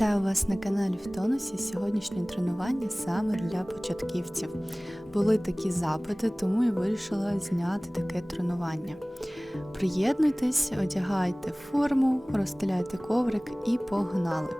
Вітаю вас на каналі в тонусі. Сьогоднішнє тренування саме для початківців. Були такі запити, тому я вирішила зняти таке тренування. Приєднуйтесь, одягайте форму, розстеляйте коврик і погнали.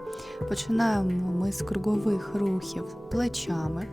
Починаємо ми з кругових рухів плечами.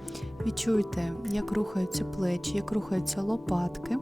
Відчуйте, як рухаються плечі, як рухаються лопатки.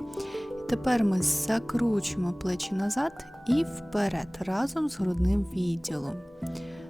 Тепер ми закручуємо плечі назад і вперед разом з грудним відділом.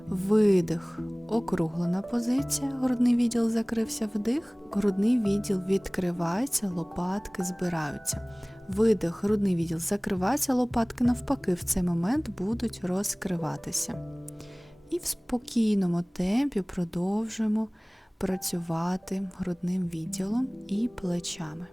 Видих, округлена позиція, грудний відділ закрився вдих, грудний відділ відкривається, лопатки збираються. Видих, грудний відділ закривається, лопатки навпаки в цей момент будуть розкриватися. І в спокійному темпі продовжуємо працювати грудним відділом і плечами.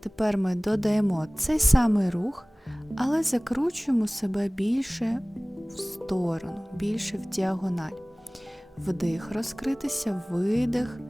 Тепер ми додаємо цей самий рух, але закручуємо себе більше в сторону, більше в діагональ. Вдих, розкритися, видих,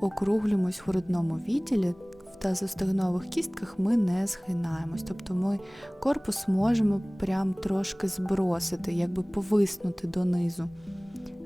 округлюємось в грудному відділі, в тазостегнових кістках ми не згинаємось. Тобто ми корпус можемо прям трошки збросити, якби повиснути донизу.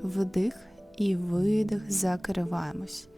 Вдих і видих, закриваємось.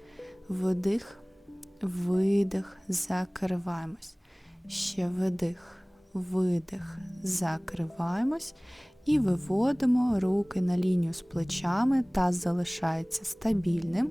Вдих, видих, закриваємось. Ще вдих, видих, закриваємось. І виводимо руки на лінію з плечами, таз залишається стабільним.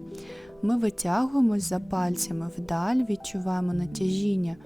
Ми витягуємось за пальцями вдаль, відчуваємо натяжіння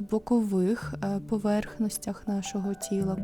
в бокових е, поверхностях нашого тіла.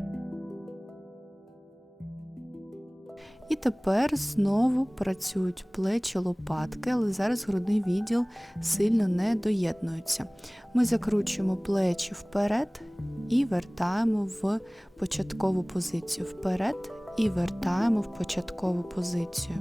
І тепер знову працюють плечі лопатки, але зараз грудний відділ сильно не доєднується. Ми закручуємо плечі вперед і вертаємо в початкову позицію. Вперед і вертаємо в початкову позицію.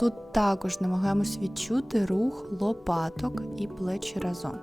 Тут також намагаємось відчути рух лопаток і плечі разом.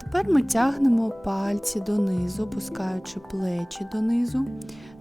Тепер ми тягнемо пальці донизу, опускаючи плечі донизу.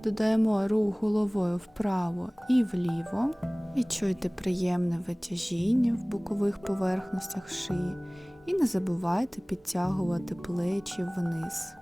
Додаємо рух головою вправо і вліво. Відчуйте приємне витяжіння в бокових поверхностях шиї. І не забувайте підтягувати плечі вниз.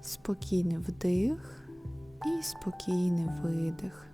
Спокійний вдих і спокійний видих.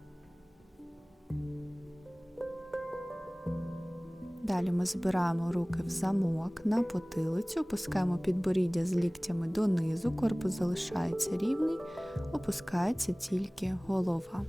Далі ми збираємо руки в замок на потилицю, опускаємо підборіддя з ліктями донизу, корпус залишається рівний, опускається тільки голова.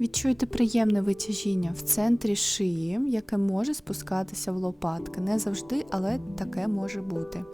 Відчуйте приємне витяжіння в центрі шиї, яке може спускатися в лопатки. Не завжди, але таке може бути.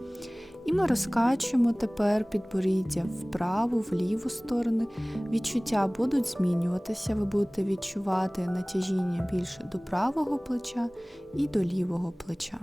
І ми розкачуємо тепер підборіддя вправу, в ліву сторону. Відчуття будуть змінюватися, ви будете відчувати натяжіння більше до правого плеча і до лівого плеча.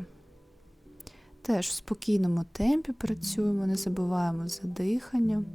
Теж в спокійному темпі працюємо, не забуваємо за диханням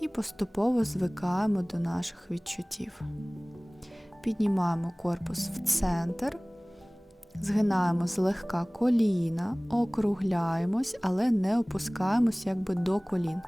і поступово звикаємо до наших відчуттів. Піднімаємо корпус в центр. Згинаємо злегка коліна, округляємось, але не опускаємось якби до колін.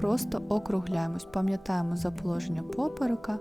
Просто округляємось, пам'ятаємо за положення поперека.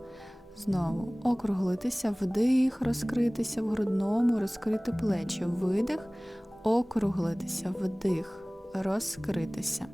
Знову округлитися, вдих, розкритися в грудному, розкрити плечі, видих, округлитися, вдих, розкритися,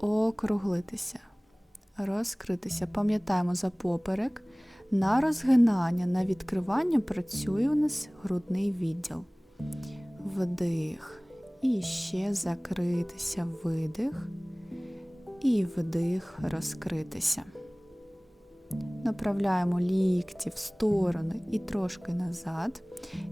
округлитися, розкритися. Пам'ятаємо за поперек. На розгинання, на відкривання працює у нас грудний відділ. Вдих. І ще закритися, видих. І вдих, розкритися. Направляємо лікті в сторони і трошки назад.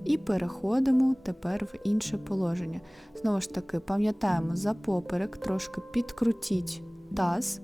І переходимо тепер в інше положення. Знову ж таки, пам'ятаємо за поперек, трошки підкрутіть таз.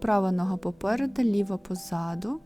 Права нога попереду, ліва позаду.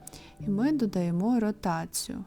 І ми додаємо ротацію.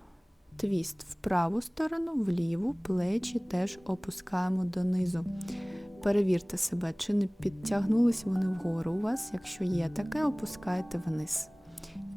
Твіст в праву сторону, в ліву, плечі теж опускаємо донизу. Перевірте себе, чи не підтягнулися вони вгору у вас. Якщо є таке, опускайте вниз.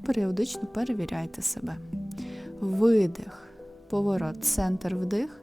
Періодично перевіряйте себе. Видих, поворот, центр вдих,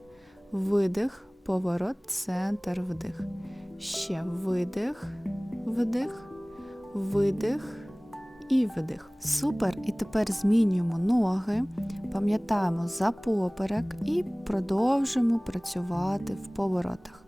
видих, поворот, центр вдих. Ще видих, вдих, видих і видих. Супер. І тепер змінюємо ноги, пам'ятаємо за поперек і продовжуємо працювати в поворотах.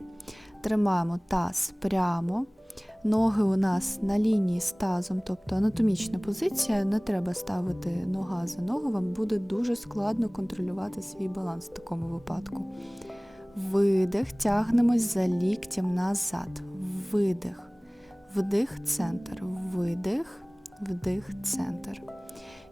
Тримаємо таз прямо, Ноги у нас на лінії з тазом, тобто анатомічна позиція, не треба ставити нога за ногу, вам буде дуже складно контролювати свій баланс в такому випадку. Видих, тягнемось за ліктям назад. Видих. Вдих, центр. Видих, вдих, центр.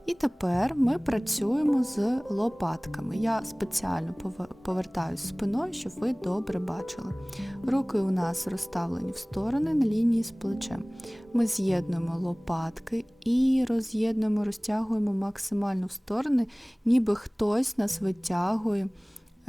І тепер ми працюємо з лопатками. Я спеціально повертаюсь спиною, щоб ви добре бачили. Руки у нас розставлені в сторони на лінії з плечем. Ми з'єднуємо лопатки і роз'єднуємо, розтягуємо максимально в сторони, ніби хтось нас витягує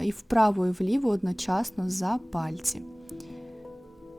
і вправо, і вліво одночасно за пальці.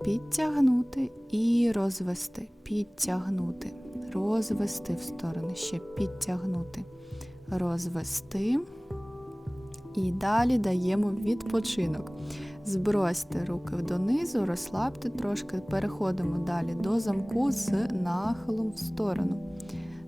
Підтягнути і розвести. Підтягнути розвести в сторони, ще підтягнути, розвести. І далі даємо відпочинок. Збросьте руки донизу, розслабте трошки, переходимо далі до замку з нахилом в сторону.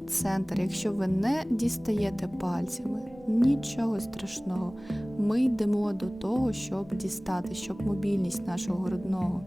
Центр, якщо ви не дістаєте пальцями, нічого страшного. Ми йдемо до того, щоб дістати, щоб мобільність нашого грудного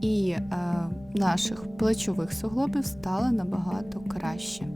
і е, наших плечових суглобів стало набагато краще.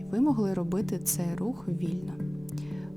І ви могли робити цей рух вільно.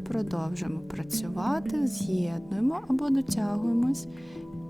Продовжуємо працювати, з'єднуємо або дотягуємось.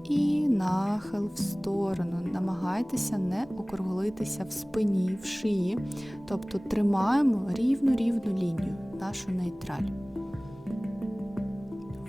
І нахил в сторону. Намагайтеся не округлитися в спині, в шиї. Тобто тримаємо рівну-рівну лінію, нашу нейтраль.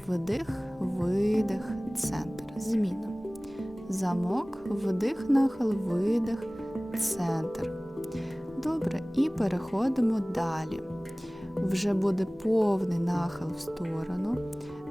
Вдих, видих, центр. Зміна замок, вдих, нахил, видих, центр. Добре, і переходимо далі. Вже буде повний нахил в сторону.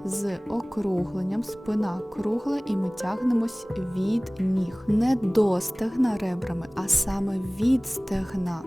З округленням спина кругла, і ми тягнемось від ніг. Не до стегна ребрами, а саме від стегна.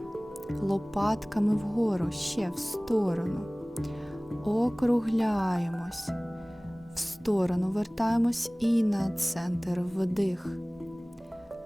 Лопатками вгору, ще в сторону. Округляємось сторону вертаємось і на центр вдих.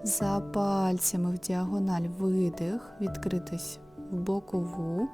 За пальцями в діагональ видих, відкритись в бокову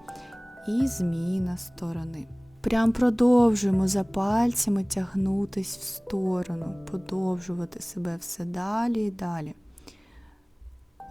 і зміна сторони. Прям продовжуємо за пальцями тягнутись в сторону, подовжувати себе все далі і далі.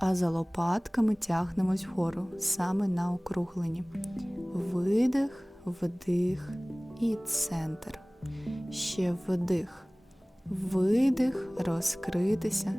А за лопатками тягнемось вгору, саме на округленні. Видих, вдих і центр. Ще вдих, видих, розкритися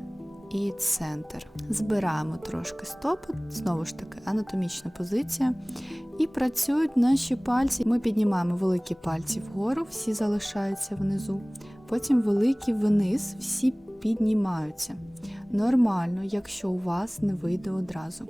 і центр. Збираємо трошки стопи, знову ж таки, анатомічна позиція. І працюють наші пальці. Ми піднімаємо великі пальці вгору, всі залишаються внизу. Потім великі вниз, всі піднімаються. Нормально, якщо у вас не вийде одразу.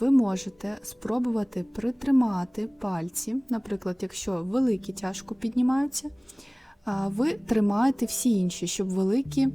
Ви можете спробувати притримати пальці, наприклад, якщо великі тяжко піднімаються, ви тримаєте всі інші, щоб великі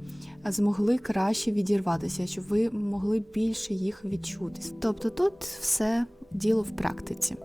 змогли краще відірватися, щоб ви могли більше їх відчути. Тобто тут все діло в практиці.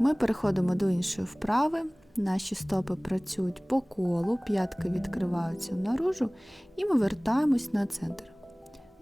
Ми переходимо до іншої вправи. Наші стопи працюють по колу, п'ятки відкриваються наружу, і ми вертаємось на центр.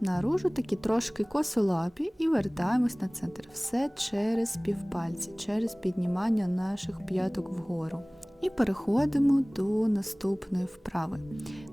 Наружу такі трошки косолапі і вертаємось на центр. Все через півпальці, через піднімання наших п'яток вгору. І переходимо до наступної вправи.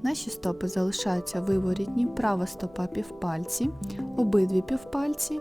Наші стопи залишаються виворітні, права стопа півпальці, обидві півпальці,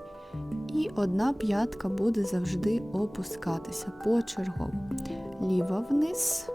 і одна п'ятка буде завжди опускатися почергово. Ліва вниз,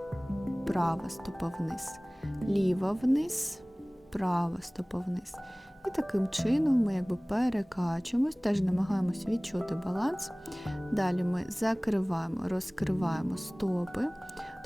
права стопа вниз, ліва вниз, права стопа вниз. І таким чином ми якби перекачуємось, теж намагаємось відчути баланс. Далі ми закриваємо, розкриваємо стопи.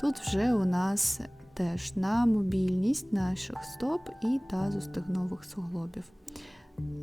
Тут вже у нас теж на мобільність наших стоп і тазостегнових суглобів.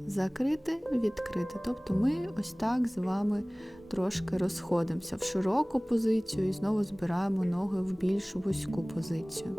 Закрити, відкрити. Тобто ми ось так з вами трошки розходимося в широку позицію і знову збираємо ноги в більш вузьку позицію.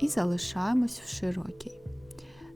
І залишаємось в широкій.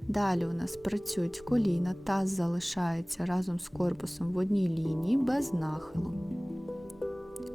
Далі у нас працюють коліна, таз залишається разом з корпусом в одній лінії без нахилу.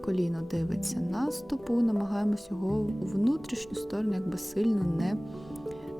Коліно дивиться на стопу, намагаємось його у внутрішню сторону якби сильно не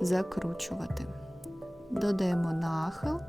закручувати. Додаємо нахил,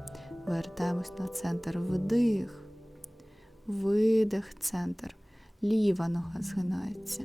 вертаємось на центр вдих, видих, центр. Ліва нога згинається.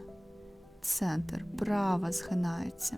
Центр, права згинається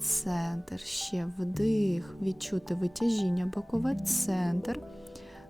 центр. Ще вдих, відчути витяжіння бокове, центр.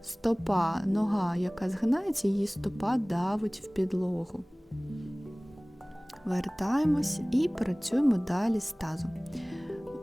Стопа, нога, яка згинається, її стопа давить в підлогу. Вертаємось і працюємо далі з тазом.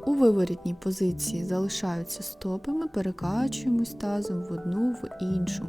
У виворітній позиції залишаються стопи, ми перекачуємось тазом в одну в іншу.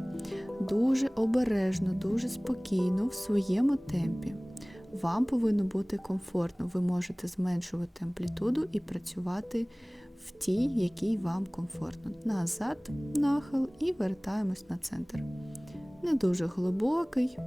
Дуже обережно, дуже спокійно в своєму темпі. Вам повинно бути комфортно. Ви можете зменшувати амплітуду і працювати в тій, якій вам комфортно. Назад, нахил і вертаємось на центр. Не дуже глибокий.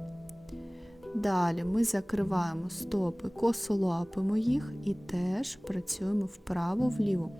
Далі ми закриваємо стопи, косолапимо їх і теж працюємо вправо-вліво.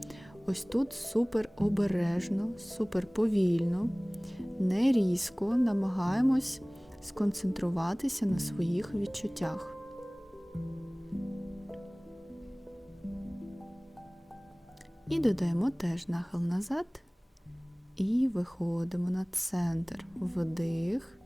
Ось тут супер обережно, супер повільно, не різко намагаємось сконцентруватися на своїх відчуттях. І додаємо теж нахил назад і виходимо на центр. Вдих,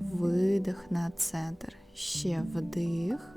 видих на центр. Ще вдих,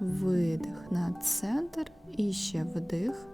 видих на центр і ще вдих,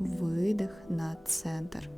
видих на центр.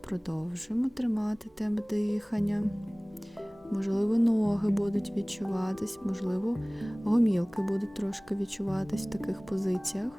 Продовжуємо тримати темп дихання. Можливо, ноги будуть відчуватись, можливо, гомілки будуть трошки відчуватись в таких позиціях.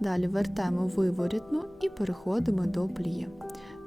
Далі вертаємо виворітну і переходимо до пліє.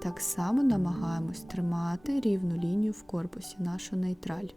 Так само намагаємось тримати рівну лінію в корпусі, нашу нейтраль.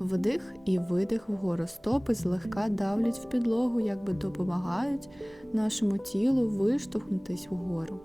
Вдих і видих вгору. Стопи злегка давлять в підлогу, якби допомагають нашому тілу виштовхнутись вгору.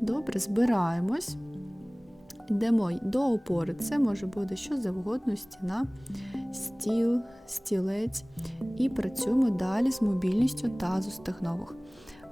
Добре, збираємось. Йдемо до опори. Це може бути що завгодно, стіна, стіл, стілець. І працюємо далі з мобільністю тазу стегнових.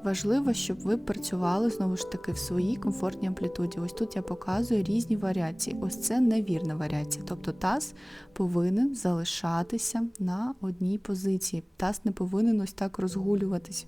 Важливо, щоб ви працювали знову ж таки в своїй комфортній амплітуді. Ось тут я показую різні варіації. Ось це невірна варіація. Тобто таз повинен залишатися на одній позиції. Таз не повинен ось так розгулюватись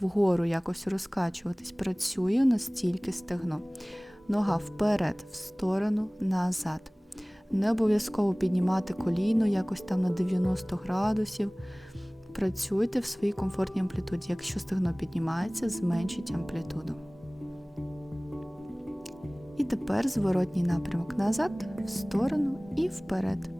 вгору, якось розкачуватись. Працює настільки стегно. Нога вперед, в сторону, назад. Не обов'язково піднімати коліно якось там на 90 градусів. Працюйте в своїй комфортній амплітуді. Якщо стегно піднімається, зменшіть амплітуду. І тепер зворотній напрямок назад, в сторону і вперед.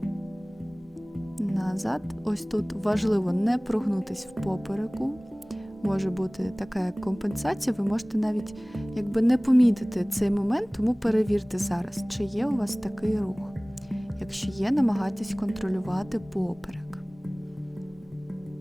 Назад. Ось тут важливо не прогнутись в попереку. Може бути така компенсація, ви можете навіть якби не помітити цей момент, тому перевірте зараз, чи є у вас такий рух. Якщо є, намагайтесь контролювати поперек.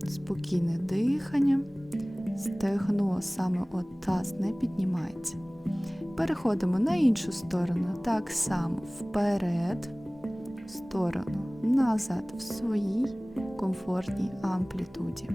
Спокійне дихання, стегно саме от таз не піднімається. Переходимо на іншу сторону, так само вперед, сторону, назад, в своїй комфортній амплітуді.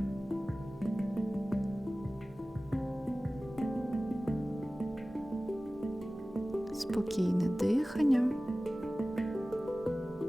Спокійне дихання.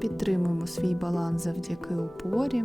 Підтримуємо свій баланс завдяки опорі.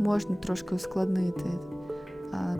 Можна трошки ускладнити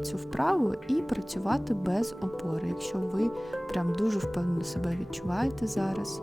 цю вправу і працювати без опори, якщо ви прям дуже впевнено себе відчуваєте зараз.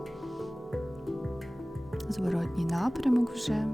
Зворотній напрямок вже.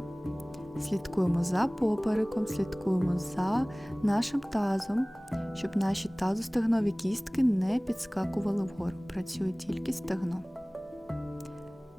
Слідкуємо за попереком, слідкуємо за нашим тазом, щоб наші тазостегнові кістки не підскакували вгору. Працює тільки стегно.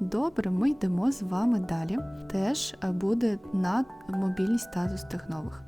Добре, ми йдемо з вами далі. Теж буде на мобільність тазостегнових.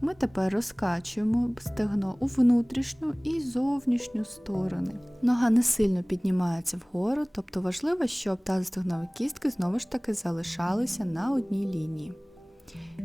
Ми тепер розкачуємо стегно у внутрішню і зовнішню сторони. Нога не сильно піднімається вгору, тобто важливо, щоб тазостегнові кістки знову ж таки залишалися на одній лінії.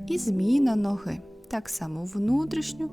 І зміна ноги. Так само внутрішню,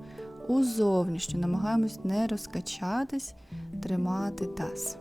у зовнішню. Намагаємось не розкачатись, тримати таз.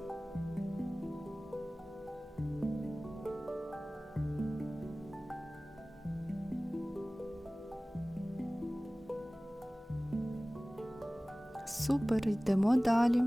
Супер, йдемо далі.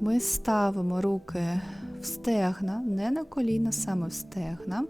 Ми ставимо руки в стегна, не на коліна, саме в стегна.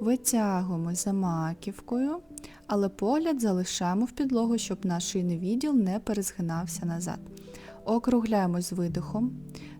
Витягуємо за маківкою, але погляд залишаємо в підлогу, щоб наш шийний відділ не перезгинався назад. округляємось з видихом.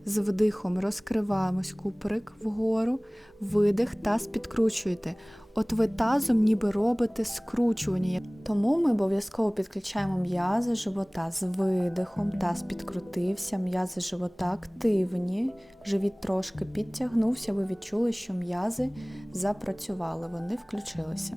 З вдихом розкриваємось куприк вгору, видих, таз підкручуєте. От ви тазом ніби робите скручування. Тому ми обов'язково підключаємо м'язи живота з видихом, таз підкрутився, м'язи живота активні, живіт трошки підтягнувся, ви відчули, що м'язи запрацювали, вони включилися.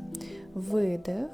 Видих,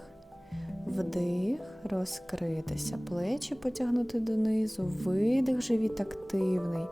вдих, розкритися, плечі потягнути донизу, видих, живіт активний,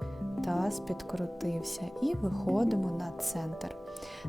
таз підкрутився і виходимо на центр.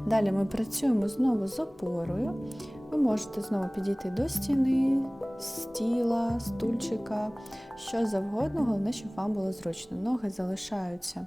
Далі ми працюємо знову з опорою. Ви можете знову підійти до стіни, стіла, стульчика, що завгодно, головне, щоб вам було зручно. Ноги залишаються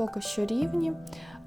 поки що рівні.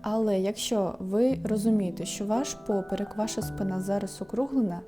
Але якщо ви розумієте, що ваш поперек, ваша спина зараз округлена,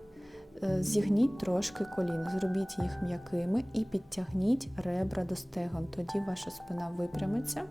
е, зігніть трошки колін, зробіть їх м'якими і підтягніть ребра до стегон. Тоді ваша спина випрямиться,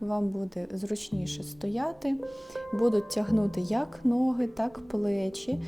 вам буде зручніше стояти, будуть тягнути як ноги, так плечі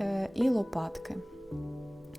е, і лопатки.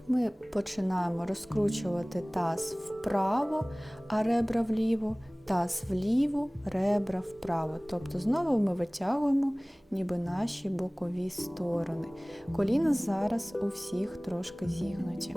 Ми починаємо розкручувати таз вправо, а ребра вліво, таз вліво, ребра вправо. Тобто знову ми витягуємо ніби наші бокові сторони. Коліна зараз у всіх трошки зігнуті.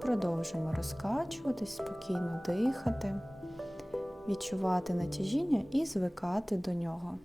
Продовжуємо розкачуватись, спокійно дихати, відчувати натяжіння і звикати до нього.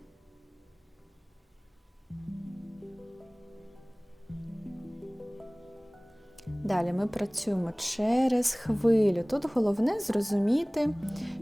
Далі ми працюємо через хвилю. Тут головне зрозуміти,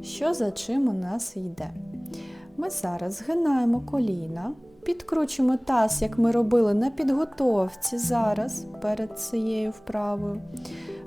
що за чим у нас йде. Ми зараз згинаємо коліна, підкручуємо таз, як ми робили на підготовці зараз перед цією вправою.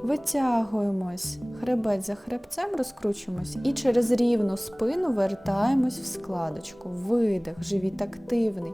Витягуємось хребет за хребцем, розкручуємось і через рівну спину вертаємось в складочку. Видих, живіт активний,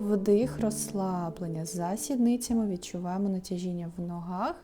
вдих, розслаблення. За сідницями відчуваємо натяжіння в ногах,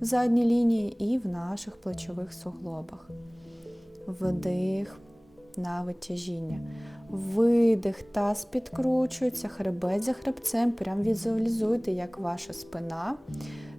в задній лінії і в наших плечових суглобах. Вдих на витяжіння. Видих, таз підкручується, хребет за хребцем. Прям візуалізуйте, як ваша спина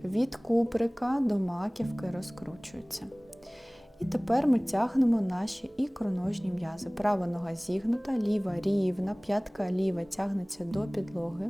від куприка до маківки розкручується. І тепер ми тягнемо наші ікроножні м'язи. Права нога зігнута, ліва рівна, п'ятка ліва тягнеться до підлоги.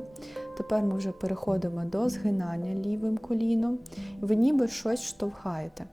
Тепер ми вже переходимо до згинання лівим коліном. Ви ніби щось штовхаєте.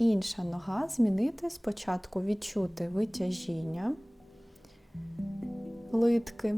Інша нога змінити, спочатку відчути витяжіння литки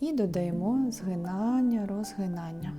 і додаємо згинання, розгинання.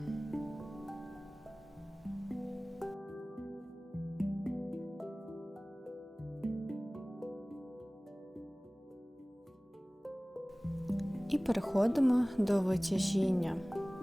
І переходимо до витяжіння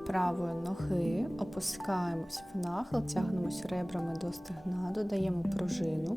правої ноги, опускаємось в нахил, тягнемось ребрами до стегна, додаємо пружину.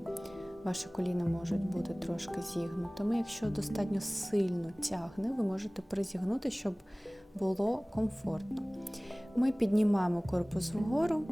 Ваші коліна можуть бути трошки зігнутими. Якщо достатньо сильно тягне, ви можете призігнути, щоб було комфортно. Ми піднімаємо корпус вгору,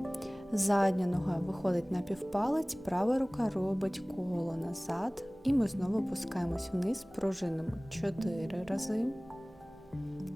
задня нога виходить на півпалець, права рука робить коло назад, і ми знову опускаємось вниз, пружинимо 4 рази.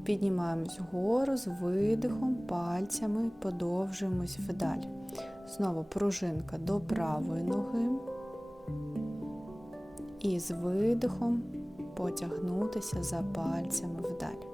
Піднімаємось вгору з видихом, пальцями, подовжуємось вдаль. Знову пружинка до правої ноги. І з видихом потягнутися за пальцями вдаль.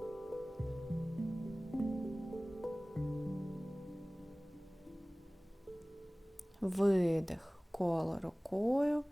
Видих коло рукою,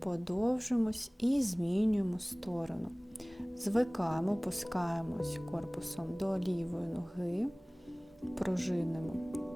подовжуємось і змінюємо сторону. Звикаємо, опускаємось корпусом до лівої ноги, пружинимо.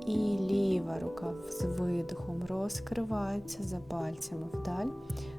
І ліва рука з видихом розкривається за пальцями вдаль.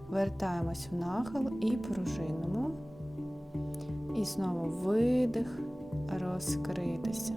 Вертаємось в нахил і пружинимо. І знову видих, розкритися.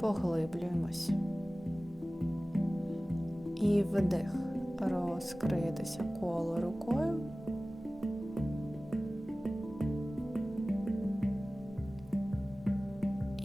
Поглиблюємось. І вдих, розкритися коло рукою.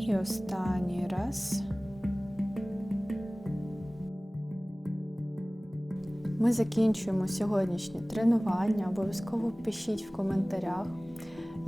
І останній раз. Ми закінчуємо сьогоднішнє тренування. Обов'язково пишіть в коментарях,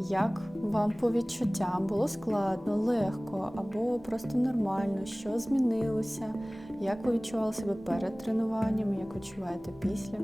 Як вам по відчуттям було складно, легко або просто нормально, що змінилося, як ви відчували себе перед тренуванням, як відчуваєте після.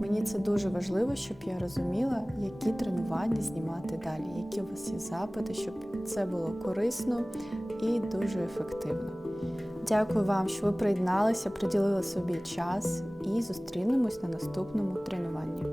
Мені це дуже важливо, щоб я розуміла, які тренування знімати далі, які у вас є запити, щоб це було корисно і дуже ефективно. Дякую вам, що ви приєдналися, приділили собі час і зустрінемось на наступному тренуванні.